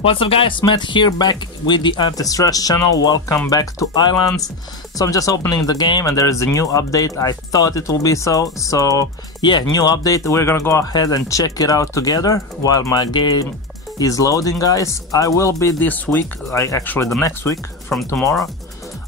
What's up guys, Matt here back with the Anti-Stress channel, welcome back to Islands. So I'm just opening the game and there is a new update, I thought it will be so. So yeah, new update, we're gonna go ahead and check it out together while my game is loading guys. I will be this week, I actually the next week from tomorrow.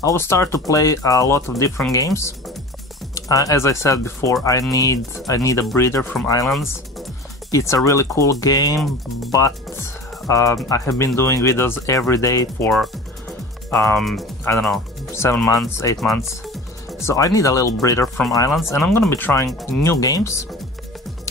I will start to play a lot of different games. Uh, as I said before, I need I need a breather from Islands. It's a really cool game, but um, I have been doing videos every day for um, I don't know seven months, eight months. So I need a little breather from Islands, and I'm gonna be trying new games.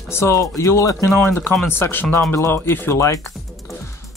So you will let me know in the comment section down below if you like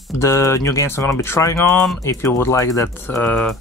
the new games I'm gonna be trying on. If you would like that uh,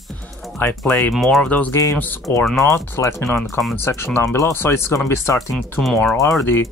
I play more of those games or not, let me know in the comment section down below. So it's gonna be starting tomorrow. I already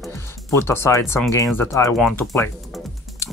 put aside some games that I want to play.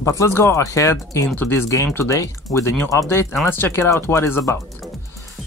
But let's go ahead into this game today with the new update and let's check it out what it's about.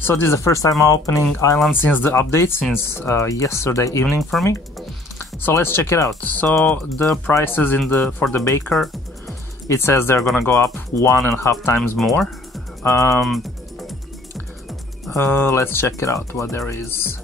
So this is the first time I'm opening Island since the update, since uh, yesterday evening for me. So let's check it out. So the prices in the for the baker, it says they're gonna go up one and a half times more. Um, uh, let's check it out what there is.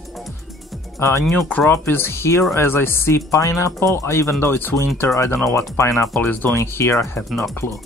A new crop is here as I see pineapple, even though it's winter, I don't know what pineapple is doing here, I have no clue.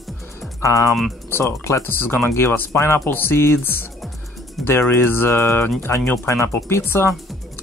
Um, so Cletus is gonna give us pineapple seeds, there is a, a, new pineapple pizza,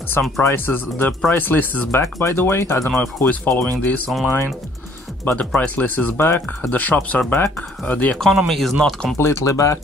some prices, the price list is back by the way, I don't know if who is following this online, but the price list is back, the shops are back, uh, the economy is not completely back,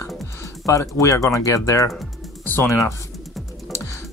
but we are gonna get there soon enough.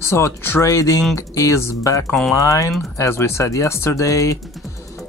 So trading is back online, as we said yesterday.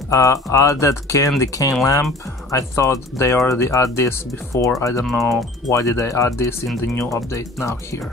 Uh, added candy cane lamp. I thought they already add this before. I don't know why did they add this in the new update now here.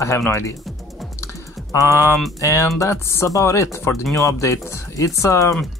I have no idea. Um, and that's about it for the new update. It's um,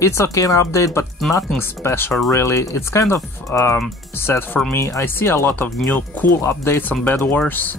it's okay an update, but nothing special really. It's kind of um, sad for me. I see a lot of new cool updates on Bed Wars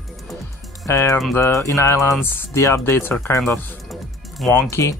and uh, in Islands the updates are kind of wonky.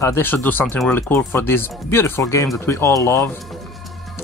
Uh, they should do something really cool for this beautiful game that we all love.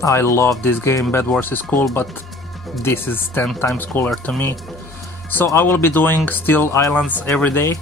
I love this game, Bed Wars is cool, but this is 10 times cooler to me. So I will be doing still Islands every day,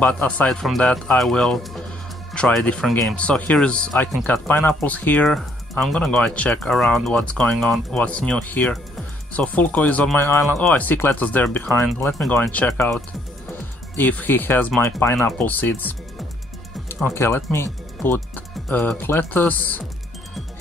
but aside from that I will try different games. So here is I can cut pineapples here. I'm gonna go and check around what's going on, what's new here. So Fulco is on my island. Oh, I see Cletus there behind. Let me go and check out if he has my pineapple seeds. Okay, let me put uh, Cletus.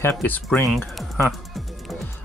Happy Spring. Huh.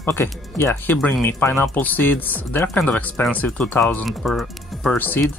Okay, yeah, he bring me pineapple seeds. They're kind of expensive, 2000 per, per seed.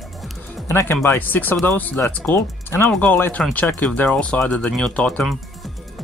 And I can buy six of those, that's cool. And I will go later and check if they're also added a new totem.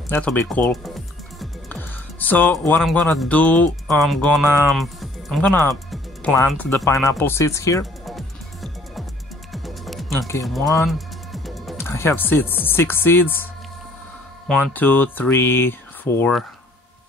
That'll be cool. So what I'm gonna do, I'm gonna I'm gonna plant the pineapple seeds here. Okay, one. I have seeds, six seeds. One, two, three, four,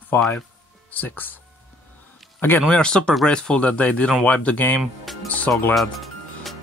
five, six. Again, we are super grateful that they didn't wipe the game. So glad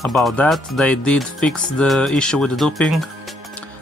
about that. They did fix the issue with the duping.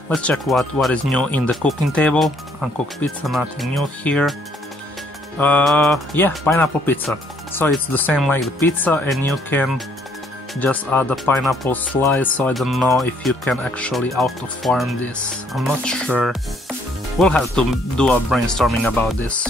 Let's check what, what is new in the cooking table. Uncooked pizza, nothing new here. Uh, yeah, pineapple pizza. So it's the same like the pizza and you can just add a pineapple slice so I don't know if you can actually auto farm this. I'm not sure. We'll have to do a brainstorming about this.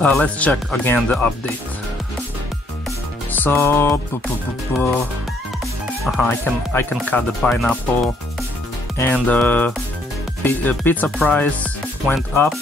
Uh, let's check again the update. So uh -huh, I can I can cut the pineapple and the pizza price went up.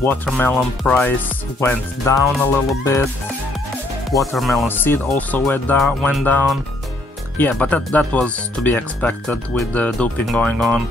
Watermelon price went down a little bit. Watermelon seed also went down went down. Yeah but that that was to be expected with the duping going on.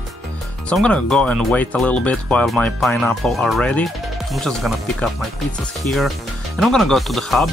So I'm gonna go and wait a little bit while my pineapple are ready. I'm just gonna pick up my pizzas here. And I'm gonna go to the hub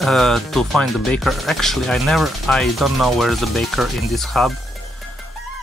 uh, to find the baker. Actually I never I don't know where is the baker in this hub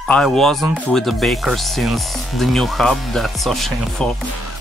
I wasn't with the baker since the new hub that's so shameful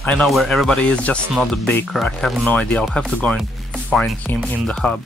I know where everybody is, just not the baker. I have no idea. I'll have to go and find him in the hub.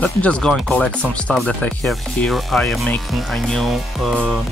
Let me just go and collect some stuff that I have here. I am making a new uh,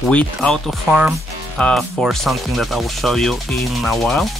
wheat auto farm uh, for something that I will show you in a while.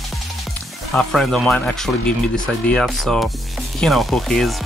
A friend of mine actually gave me this idea, so you know who he is.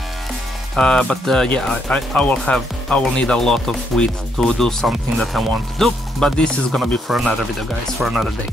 Uh, but uh, yeah, I, I, will have I will need a lot of wheat to do something that I want to do. But this is gonna be for another video, guys, for another day.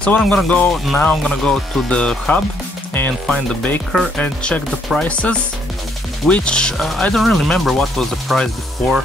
So what I'm gonna go now, I'm gonna go to the hub and find the baker and check the prices, which uh, I don't really remember what was the price before.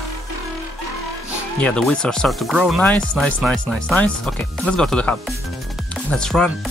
Yeah, the wheats are start to grow. Nice, nice, nice, nice, nice. Okay, let's go to the hub. Let's run.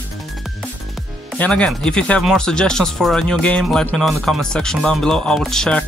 And again, if you have more suggestions for a new game, let me know in the comment section down below. I will check.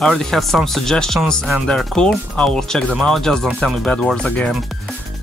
I already have some suggestions and they're cool. I will check them out. Just don't tell me bad words again.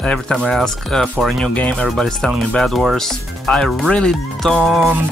Every time I ask uh, for a new game, everybody's telling me bad words. I really don't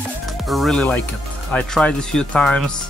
really like it. I tried it a few times.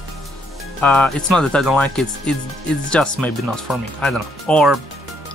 Uh, it's not that I don't like it. It's, it's it's just maybe not for me. I don't know. Or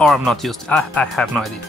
or I'm not used. I I have no idea.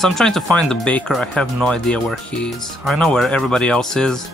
So I'm trying to find the baker, I have no idea where he is. I know where everybody else is,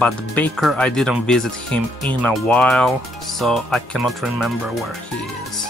but the baker I didn't visit him in a while, so I cannot remember where he is.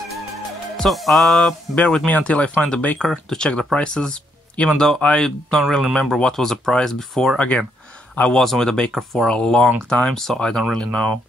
So uh, bear with me until I find the baker to check the prices, even though I don't really remember what was the price before. Again, I wasn't with the baker for a long time, so I don't really know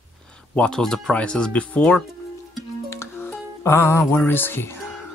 what was the prices before. Uh, where is he?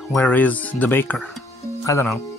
Where is the baker? I don't know.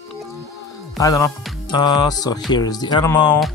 I don't know. Uh, so here is the animal.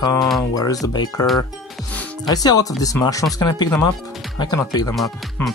Uh, where is the baker? I see a lot of these mushrooms. Can I pick them up? I cannot pick them up. Hmm.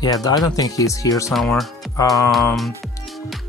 Yeah, I don't think he's here somewhere. Um,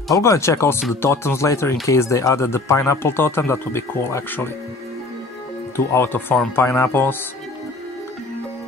I'll go and check also the totems later in case they added the pineapple totem. That would be cool actually. To auto farm pineapples.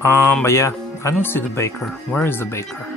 Um, but yeah, I don't see the baker. Where is the baker?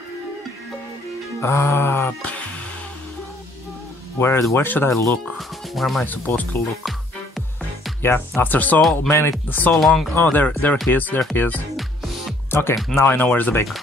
Uh, where where should I look? Where am I supposed to look? Yeah, after so many so long. Oh, there there he is. There he is. Okay, now I know where's the baker.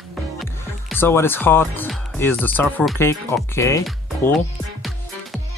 So what is hot is the starfruit cake. Okay, cool.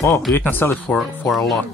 Oh, you can sell it for for a lot.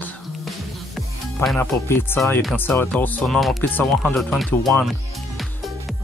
Pineapple pizza, you can sell it also. Normal pizza 121.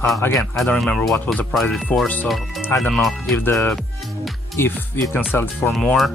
Uh, again, I don't remember what was the price before, so I don't know if the if you can sell it for more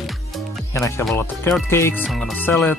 and I have a lot of carrot cakes, I'm gonna sell it,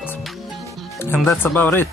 and that's about it.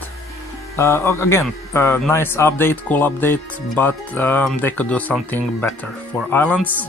Uh, again, uh, nice update, cool update, but um, they could do something better for islands.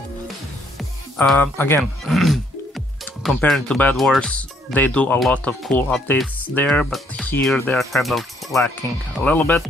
Um, again, comparing to Bed Wars, they do a lot of cool updates there, but here they're kind of lacking a little bit.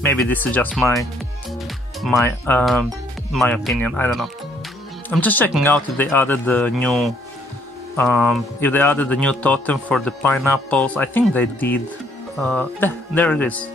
Maybe this is just my my um, my opinion. I don't know. I'm just checking out if they added the new um, if they added the new totem for the pineapples, I think they did. Uh, there it is.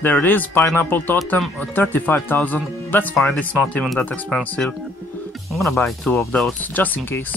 There it is, pineapple totem, uh, 35,000. That's fine, it's not even that expensive. I'm gonna buy two of those, just in case.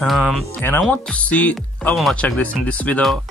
Um, and I want to see, I wanna check this in this video.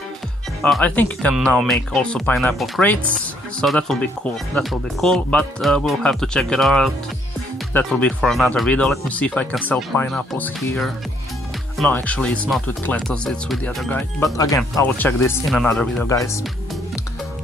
Uh, I think you can now make also pineapple crates, so that will be cool. That will be cool, but uh, we'll have to check it out. That will be for another video. Let me see if I can sell pineapples here. No, actually it's not with Cletus, it's with the other guy. But again, I will check this in another video, guys.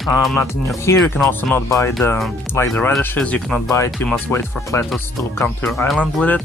Um, nothing new here, you can also not buy the, like the radishes, you cannot buy it, you must wait for Cletus to come to your island with it.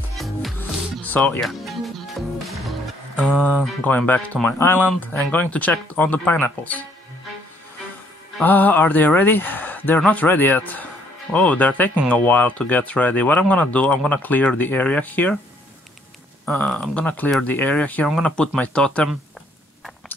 So yeah. Uh, going back to my island and going to check on the pineapples. Uh, are they ready? They're not ready yet. Oh, they're taking a while to get ready. What I'm gonna do, I'm gonna clear the area here uh, I'm gonna clear the area here. I'm gonna put my totem,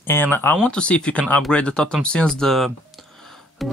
and I want to see if you can upgrade the totem since the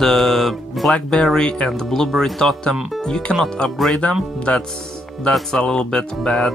the blackberry and the blueberry totem you cannot upgrade them. That's that's a little bit bad.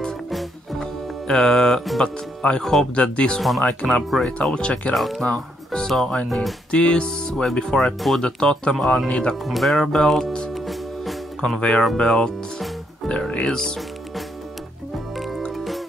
Uh, but I hope that this one I can upgrade. I will check it out now. So I need this. Wait, before I put the totem, I'll need a conveyor belt. Conveyor belt. There it is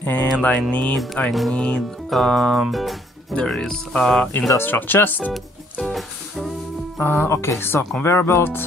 and I need I need um, there is uh, industrial chest. Uh, okay so conveyor belt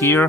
here.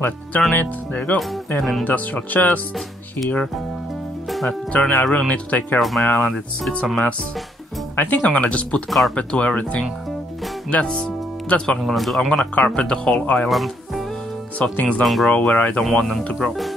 Let's turn it. There you go. And industrial chest here. Let's turn it. I really need to take care of my island. It's it's a mess. I think I'm gonna just put carpet to everything. That's that's what I'm gonna do. I'm gonna carpet the whole island so things don't grow where I don't want them to grow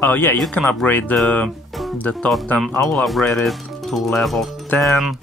Oh yeah, you can upgrade the, the totem. I will upgrade it to level 10.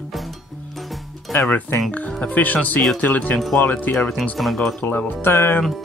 everything. Efficiency, utility and quality, everything's gonna go to level 10.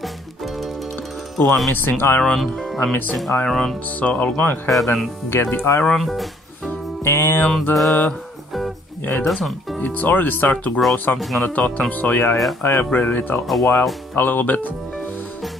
Oh, I'm missing iron. I'm missing iron, so I'll go ahead and get the iron. And uh, yeah, it doesn't. It's already started to grow something on the totem, so yeah, I, I upgraded it a, a while, a little bit.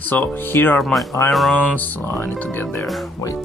So here are my irons. Oh, I need to get there. Wait.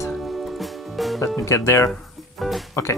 Let me get there. Okay.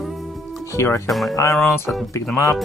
Here I have my irons. Let me pick them up.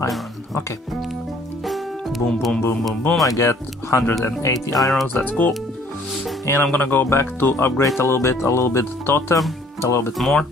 Iron. Okay. Boom, boom, boom, boom, boom. I get 180 irons. That's cool. And I'm gonna go back to upgrade a little bit, a little bit totem, a little bit more.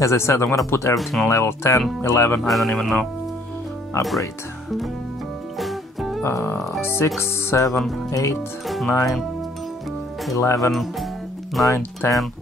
As I said, I'm gonna put everything on level 10, 11, I don't even know. Upgrade. Uh, 6, 7, 8, 9, 11, 9, 10.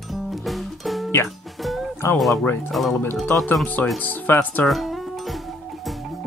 Yeah, I will upgrade a little bit the totem so it's faster.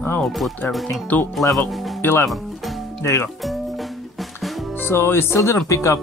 I will put everything to level 11. There you go. So it still didn't pick up.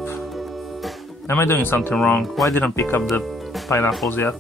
Am I doing something wrong? Why didn't pick up the pineapples yet?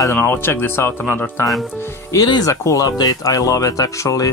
I don't know, I'll check this out another time. It is a cool update, I love it actually,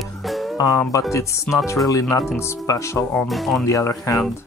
um, but it's not really nothing special on, on the other hand.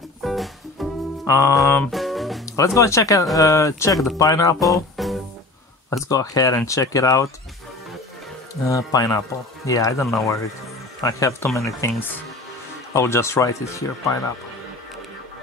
Um, let's go check, uh, check the pineapple. Let's go ahead and check it out. Uh, pineapple. Yeah, I don't know where it... I have too many things. I'll just write it here, pineapple.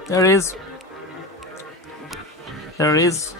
There is. There is.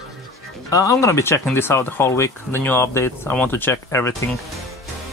Uh, I'm gonna be checking this out the whole week, the new update. I want to check everything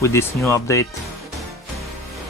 with this new update.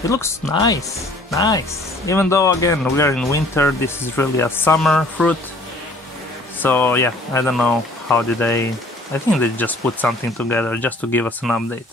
It looks nice, nice. Even though again we are in winter, this is really a summer fruit. So yeah, I don't know how did they... I think they just put something together just to give us an update.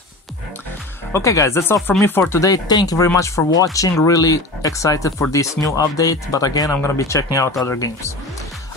Okay guys, that's all from me for today. Thank you very much for watching. Really excited for this new update, but again I'm gonna be checking out other games.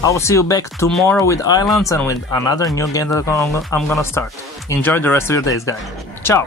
I will see you back tomorrow with Islands and with another new game that I'm gonna start. Enjoy the rest of your days, guys. Ciao!